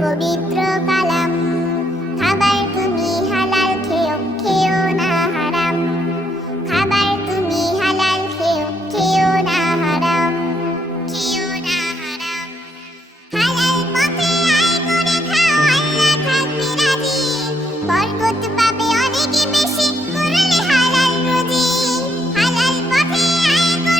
পবিত্র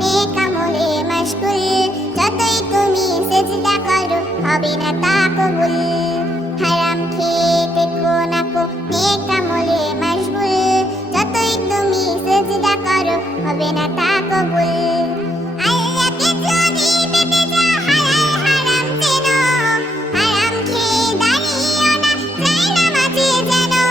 নেক আমলে মশগুল যতই তুমি সেজদা করো হবে না